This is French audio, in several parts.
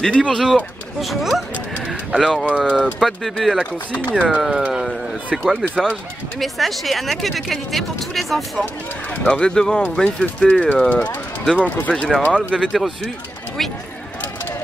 Lydie, bonjour. Bonjour. Alors, euh, pas de bébé à la consigne, euh, c'est quoi le message? Le message c'est un accueil de qualité pour tous les enfants. Alors vous êtes devant, vous manifestez euh, devant le Conseil Général, vous avez été reçu? Oui.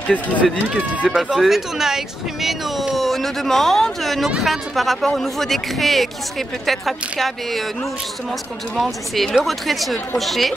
Qu'est-ce qui s'est dit? Qu'est-ce qui s'est Eh ben, passé? en fait, on a exprimé nos, nos demandes, nos craintes par rapport au nouveau décret qui serait peut-être applicable. Et euh, nous, justement, ce qu'on demande, c'est le retrait de ce projet.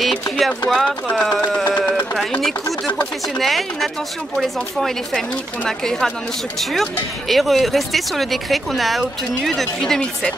Et puis avoir euh, ben, une écoute de professionnels, une attention pour les enfants et les familles qu'on accueillera dans nos structures. Et re- rester sur le décret qu'on a obtenu depuis 2007.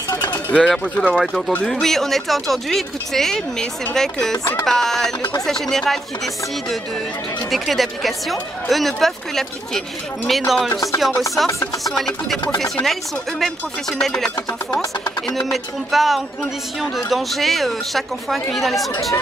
Vous avez l'impression d'avoir été entendu? Oui, on a été entendu, écouté, mais c'est vrai que c'est pas le Conseil général qui décide de- de- du décret d'application. Eux ne peuvent que l'appliquer. Mais dans ce qui en ressort, c'est qu'ils sont à l'écoute des professionnels. Ils sont eux-mêmes professionnels de la petite enfance et ne mettront pas en condition de danger euh, chaque enfant accueilli dans les structures.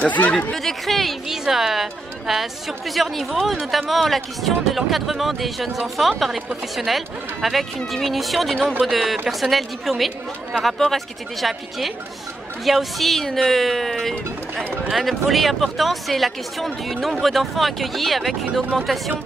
Merci. Le décret il vise euh, euh, sur plusieurs niveaux, notamment la question de l'encadrement des jeunes enfants par les professionnels, avec une diminution du nombre de personnels diplômés par rapport à ce qui était déjà appliqué. Il y a aussi une, un volet important, c'est la question du nombre d'enfants accueillis avec une augmentation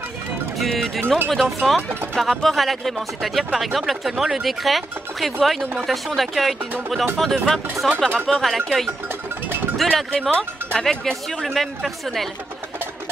du, nombre d'enfants par rapport à l'agrément. C'est-à-dire, par exemple, actuellement, le décret prévoit une augmentation d'accueil du nombre d'enfants de 20% par rapport à l'accueil de l'agrément avec bien sûr le même personnel.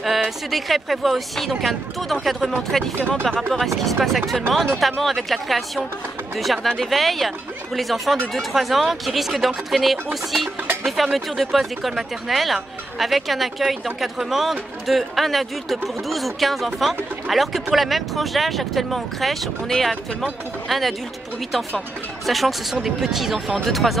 Euh, ce décret prévoit aussi donc un taux d'encadrement très différent par rapport à ce qui se passe actuellement, notamment avec la création de jardins d'éveil pour les enfants de 2-3 ans qui risquent d'entraîner aussi des fermetures de postes d'école maternelle avec un accueil d'encadrement de 1 adulte pour 12 ou 15 enfants alors que pour la même tranche d'âge actuellement en crèche on est actuellement pour un adulte pour 8 enfants sachant que ce sont des petits enfants, 2-3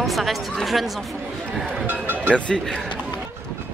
ans ça reste de jeunes enfants. Merci.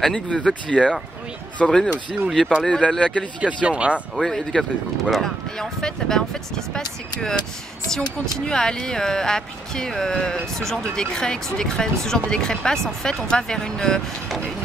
Annick, vous êtes auxiliaire. Oui. Sandrine aussi, vous vouliez parler de la, la qualification. Hein oui, Oui. éducatrice. Voilà. Voilà. Et en fait, bah, en fait, ce qui se passe, c'est que euh, si on continue à aller euh, à appliquer euh, ce genre de décret et que ce, décret, ce genre de décret passe, en fait, on va vers une,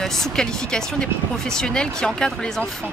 une sous-qualification des professionnels qui encadrent les enfants.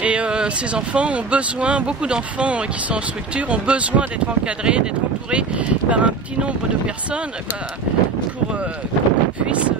Et euh, ces enfants ont besoin, beaucoup d'enfants qui sont en structure ont besoin d'être encadrés, d'être entourés par un petit nombre de personnes quoi, pour euh, qu'on puisse euh,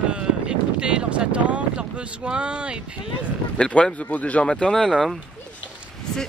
écouter leurs attentes, leurs besoins et puis euh, Mais le problème se pose déjà en maternelle. Hein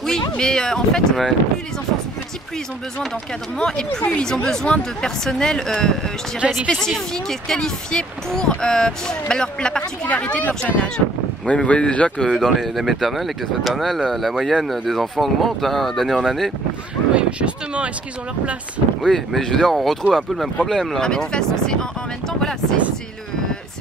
Oui, mais euh, en fait, Ouais. plus les enfants sont petits, plus ils ont besoin d'encadrement et plus ils ont besoin de personnel, euh, euh, je dirais, Qualifié. spécifique et qualifié pour euh, bah, leur- la particularité de leur jeune âge. Oui, mais vous voyez déjà que dans les, les maternelles, les classes maternelles, la moyenne des enfants augmente hein, d'année en année. oui, justement, est-ce qu'ils ont leur place Oui, mais je veux dire, on retrouve un peu le même problème là, Ah, mais de toute façon, c'est en, en même temps, voilà, c'est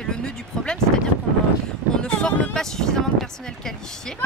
le, nœud du problème, c'est-à-dire qu'on on ne forme pas suffisamment de personnel qualifié.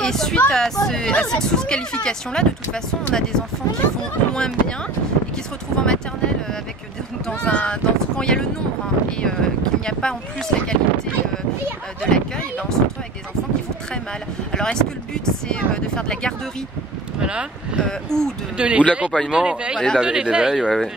Et suite à, ce- à cette sous-qualification-là, de toute façon, on a des enfants qui vont moins bien et qui se retrouvent en maternelle avec dans un dans, quand il y a le nombre hein, et euh, qu'il n'y a pas en plus la qualité euh, de l'accueil, ben, on se retrouve avec des enfants qui vont très mal. Alors est-ce que le but c'est euh, de faire de la garderie Voilà. euh, ou de, De Ou de l'éveil, l'accompagnement et l'éveil, de l'éveil, ouais, ouais.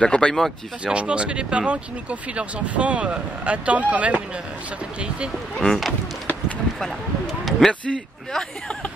L'accompagnement actif. Parce que je pense ouais. que les parents qui nous confient leurs enfants euh, attendent quand même une certaine qualité. donc voilà. Mm. Merci. De rien.